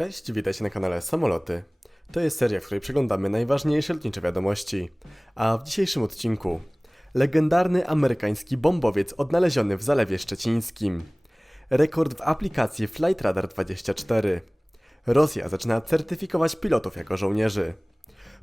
Cześć, witajcie na kanale Samoloty. To jest seria, w której przeglądamy najważniejsze lotnicze wiadomości. A w dzisiejszym odcinku legendarny amerykański bombowiec odnaleziony w Zalewie Szczecińskim. Rekord w aplikacji Flight Radar 24. Rosja zaczyna certyfikować pilotów jako żołnierzy.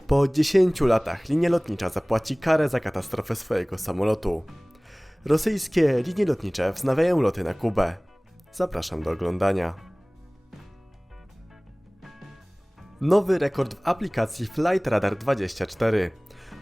Po 10 latach linia lotnicza zapłaci karę za katastrofę swojego samolotu. Rosyjskie linie lotnicze wznawiają loty na Kubę. Zapraszam do oglądania. Nowy rekord w aplikacji Flight Radar 24.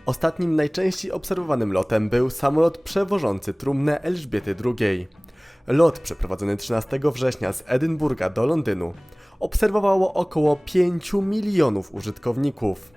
Ostatnim najczęściej obserwowanym lotem był samolot przewożący trumnę Elżbiety II. Lot przeprowadzony 13 września z Edynburga do Londynu obserwowało około 5 milionów użytkowników.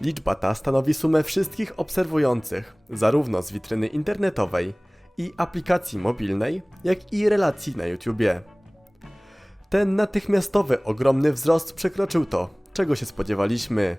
Liczba ta stanowi sumę wszystkich obserwujących, zarówno z witryny internetowej i aplikacji mobilnej, jak i relacji na YouTubie. Ten natychmiastowy, ogromny wzrost przekroczył to, czego się spodziewaliśmy.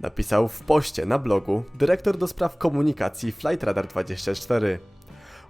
Napisał w poście na blogu dyrektor do spraw komunikacji Flight Radar 24.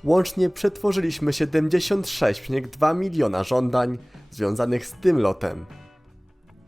Łącznie przetworzyliśmy 76,2 miliona żądań związanych z tym lotem.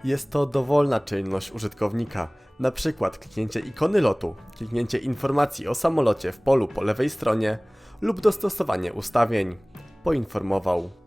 Jest to dowolna czynność użytkownika, na przykład kliknięcie ikony lotu, kliknięcie informacji o samolocie w polu po lewej stronie lub dostosowanie ustawień, poinformował.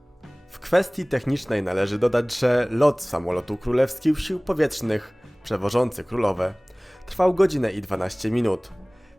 W kwestii technicznej należy dodać, że lot samolotu królewskich sił powietrznych, przewożący królowe, trwał godzinę i 12 minut.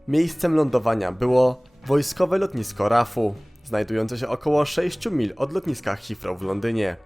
Miejscem lądowania było wojskowe lotnisko RAF-u, znajdujące się około 6 mil od lotniska Heathrow w Londynie,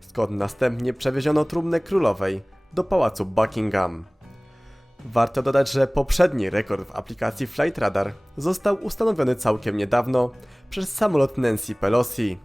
skąd następnie przewieziono trumnę królowej do pałacu Buckingham. Warto dodać, że poprzedni rekord w aplikacji Flight Radar został ustanowiony całkiem niedawno przez samolot Nancy Pelosi.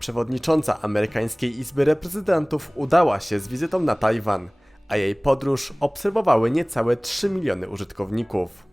Przewodnicząca amerykańskiej Izby Reprezentantów udała się z wizytą na Tajwan, a jej podróż obserwowały niecałe 3 miliony użytkowników.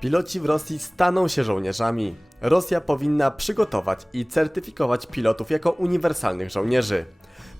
Piloci w Rosji staną się żołnierzami. Rosja powinna przygotować i certyfikować pilotów jako uniwersalnych żołnierzy,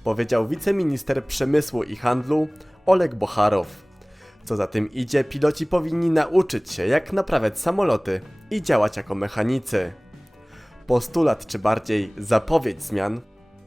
powiedział wiceminister przemysłu i handlu Oleg Bocharow. Co za tym idzie, piloci powinni nauczyć się, jak naprawiać samoloty i działać jako mechanicy. Postulat, czy bardziej zapowiedź zmian,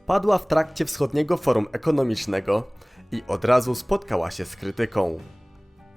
padła w trakcie Wschodniego Forum Ekonomicznego i od razu spotkała się z krytyką.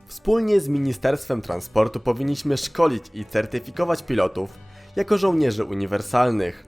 Wspólnie z Ministerstwem Transportu powinniśmy szkolić i certyfikować pilotów jako żołnierzy uniwersalnych.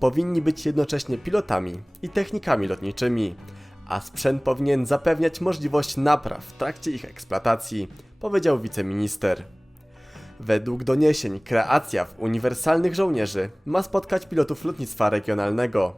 Powinni być jednocześnie pilotami i technikami lotniczymi, a sprzęt powinien zapewniać możliwość napraw w trakcie ich eksploatacji, powiedział wiceminister. Według doniesień, kreacja w uniwersalnych żołnierzy ma spotkać pilotów lotnictwa regionalnego,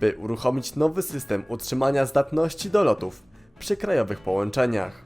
by uruchomić nowy system utrzymania zdatności do lotów przy krajowych połączeniach.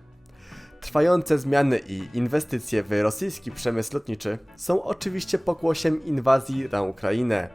Trwające zmiany i inwestycje w rosyjski przemysł lotniczy są oczywiście pokłosiem inwazji na Ukrainę.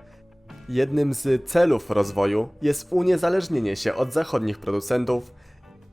Jednym z celów rozwoju jest uniezależnienie się od zachodnich producentów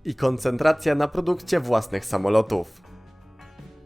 i koncentracja na produkcie własnych samolotów.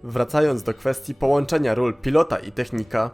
Wracając do kwestii połączenia ról pilota i technika,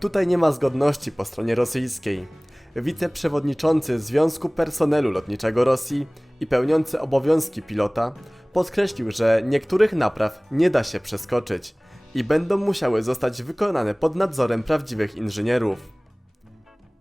tutaj nie ma zgodności po stronie rosyjskiej. Wiceprzewodniczący Związku Personelu Lotniczego Rosji i pełniący obowiązki pilota podkreślił, że niektórych napraw nie da się przeskoczyć i będą musiały zostać wykonane pod nadzorem prawdziwych inżynierów.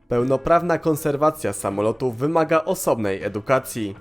Pełnoprawna konserwacja samolotów wymaga osobnej edukacji.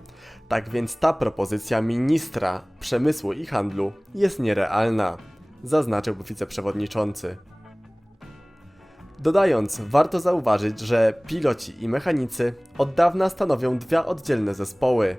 Tak więc ta propozycja ministra przemysłu i handlu jest nierealna, zaznaczył wiceprzewodniczący. Dodając, warto zauważyć, że piloci i mechanicy od dawna stanowią dwie oddzielne zespoły,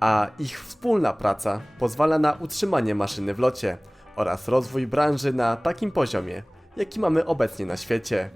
a ich wspólna praca pozwala na utrzymanie maszyny w locie oraz rozwój branży na takim poziomie, jaki mamy obecnie na świecie.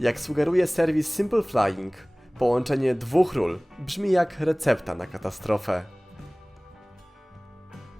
Jak sugeruje serwis Simple Flying, połączenie dwóch ról brzmi jak recepta na katastrofę.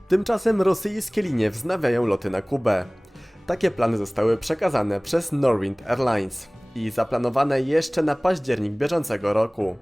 Tymczasem rosyjskie linie wznawiają loty na Kubę. Takie plany zostały przekazane przez Norwind Airlines i zaplanowane jeszcze na październik bieżącego roku.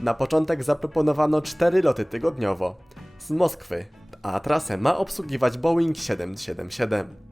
Na początek zaproponowano 4 loty tygodniowo z Moskwy, a trasę ma obsługiwać Boeing 777.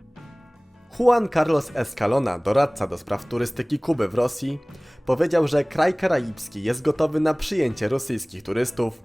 Juan Carlos Escalona, doradca do spraw turystyki Kuby w Rosji, powiedział, że kraj karaibski jest gotowy na przyjęcie rosyjskich turystów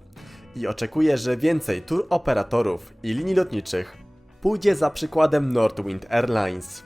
i oczekuje, że więcej tur operatorów i linii lotniczych pójdzie za przykładem Nordwind Airlines.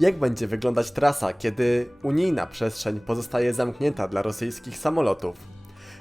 Jak będzie wyglądać trasa, kiedy unijna przestrzeń pozostaje zamknięta dla rosyjskich samolotów?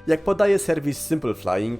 Jak podaje serwis Simple Flying,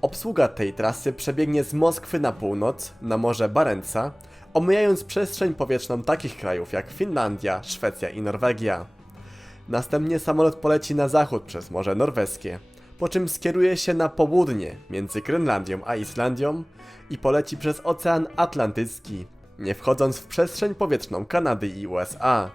obsługa tej trasy przebiegnie z Moskwy na północ, na Morze Barentsa, omijając przestrzeń powietrzną takich krajów jak Finlandia, Szwecja i Norwegia. Następnie samolot poleci na zachód przez Morze Norweskie, po czym skieruje się na południe między Grenlandią a Islandią i poleci przez Ocean Atlantycki, nie wchodząc w przestrzeń powietrzną Kanady i USA.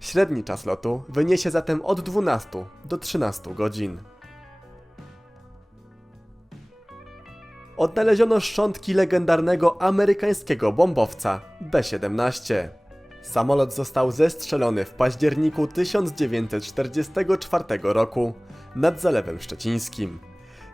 Średni czas lotu wyniesie zatem od 12 do 13 godzin. Odnaleziono szczątki legendarnego amerykańskiego bombowca B-17. Samolot został zestrzelony w październiku 1944 roku nad Zalewem Szczecińskim.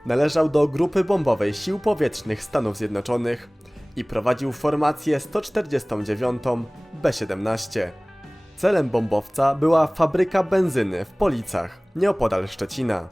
Należał do grupy bombowej Sił Powietrznych Stanów Zjednoczonych i prowadził formację 149 B-17. Celem bombowca była fabryka benzyny w Policach, nieopodal Szczecina.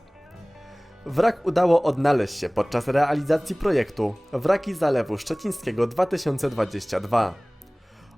Wrak udało odnaleźć się podczas realizacji projektu Wraki Zalewu Szczecińskiego 2022.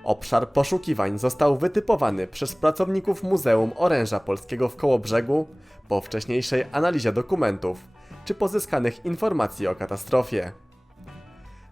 Obszar poszukiwań został wytypowany przez pracowników Muzeum Oręża Polskiego w Kołobrzegu po wcześniejszej analizie dokumentów czy pozyskanych informacji o katastrofie.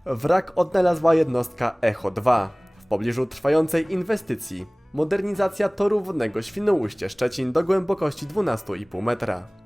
Wrak odnalazła jednostka Echo 2 w pobliżu trwającej inwestycji modernizacja toru wodnego Świnoujście Szczecin do głębokości 12,5 metra.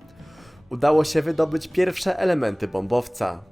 Udało się wydobyć pierwsze elementy bombowca.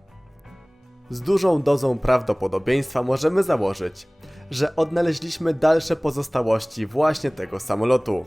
Z dużą dozą prawdopodobieństwa możemy założyć, że odnaleźliśmy dalsze pozostałości właśnie tego samolotu,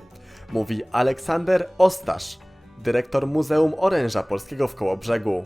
mówi Aleksander Ostasz, dyrektor Muzeum Oręża Polskiego w Kołobrzegu.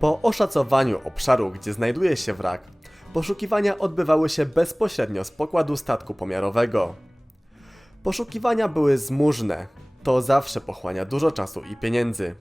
Po oszacowaniu obszaru, gdzie znajduje się wrak, poszukiwania odbywały się bezpośrednio z pokładu statku pomiarowego. Poszukiwania były zmużne, to zawsze pochłania dużo czasu i pieniędzy.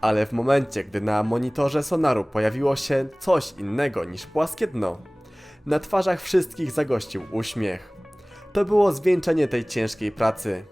Ale w momencie, gdy na monitorze sonaru pojawiło się coś innego niż płaskie dno, na twarzach wszystkich zagościł uśmiech. To było zwieńczenie tej ciężkiej pracy.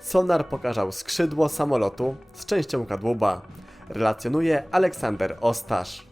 Sonar pokazał skrzydło samolotu z częścią kadłuba. Relacjonuje Aleksander Ostasz.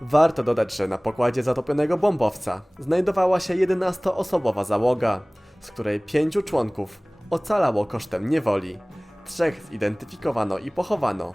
Warto dodać, że na pokładzie zatopionego bombowca znajdowała się 11-osobowa załoga, z której pięciu członków ocalało kosztem niewoli. Trzech zidentyfikowano i pochowano,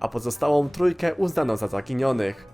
a pozostałą trójkę uznano za zaginionych,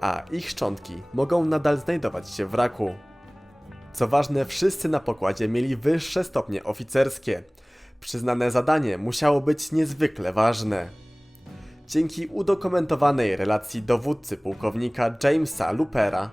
a ich szczątki mogą nadal znajdować się w wraku. Co ważne, wszyscy na pokładzie mieli wyższe stopnie oficerskie. Przyznane zadanie musiało być niezwykle ważne. Dzięki udokumentowanej relacji dowódcy pułkownika Jamesa Lupera,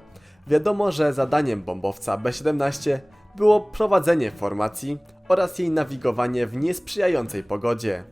wiadomo, że zadaniem bombowca B-17 było prowadzenie formacji oraz jej nawigowanie w niesprzyjającej pogodzie.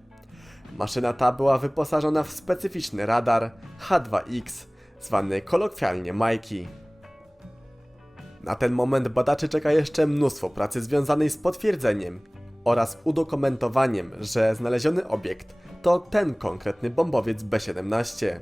Maszyna ta była wyposażona w specyficzny radar H2X, zwany kolokwialnie Majki. Na ten moment badaczy czeka jeszcze mnóstwo pracy związanej z potwierdzeniem oraz udokumentowaniem, że znaleziony obiekt to ten konkretny bombowiec B-17.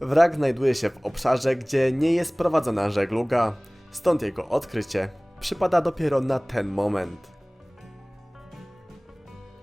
Wrak znajduje się w obszarze, gdzie nie jest prowadzona żegluga, stąd jego odkrycie przypada dopiero na ten moment.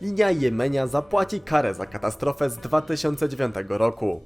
Linia Jemenia zapłaci karę za katastrofę z 2009 roku.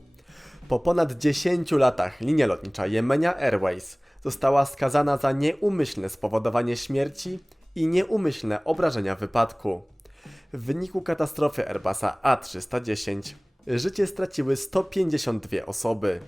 Po ponad 10 latach linia lotnicza Jemenia Airways została skazana za nieumyślne spowodowanie śmierci i nieumyślne obrażenia wypadku. W wyniku katastrofy Airbusa A310 życie straciły 152 osoby.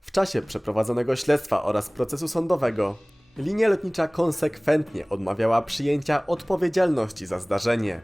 W czasie przeprowadzonego śledztwa oraz procesu sądowego linia lotnicza konsekwentnie odmawiała przyjęcia odpowiedzialności za zdarzenie.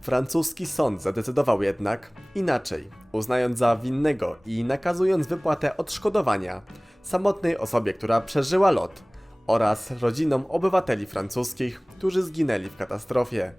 Francuski sąd zadecydował jednak inaczej, uznając za winnego i nakazując wypłatę odszkodowania samotnej osobie, która przeżyła lot oraz rodzinom obywateli francuskich, którzy zginęli w katastrofie.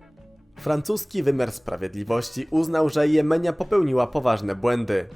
Francuski wymiar sprawiedliwości uznał, że Jemenia popełniła poważne błędy.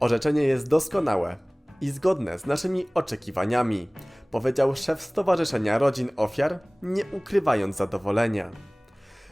Orzeczenie jest doskonałe i zgodne z naszymi oczekiwaniami, powiedział szef Stowarzyszenia Rodzin Ofiar, nie ukrywając zadowolenia.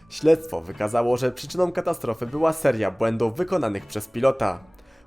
Śledztwo wykazało, że przyczyną katastrofy była seria błędów wykonanych przez pilota.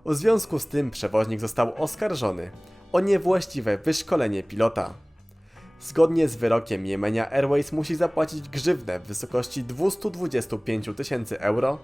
W związku z tym przewoźnik został oskarżony o niewłaściwe wyszkolenie pilota. Zgodnie z wyrokiem Yemenia Airways musi zapłacić grzywnę w wysokości 225 tysięcy euro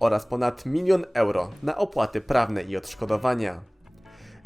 oraz ponad milion euro na opłaty prawne i odszkodowania.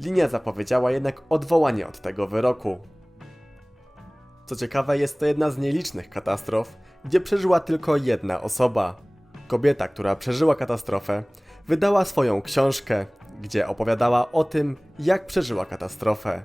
Linia zapowiedziała jednak odwołanie od tego wyroku. Co ciekawe, jest to jedna z nielicznych katastrof, gdzie przeżyła tylko jedna osoba. Kobieta, która przeżyła katastrofę, wydała swoją książkę, gdzie opowiadała o tym, jak przeżyła katastrofę.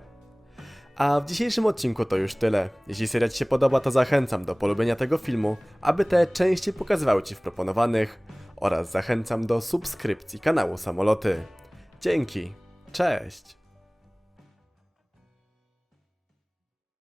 A w dzisiejszym odcinku to już tyle. Jeśli seria Ci się podoba, to zachęcam do polubienia tego filmu, aby te częściej pokazywały Ci w proponowanych oraz zachęcam do subskrypcji kanału Samoloty. Dzięki, cześć!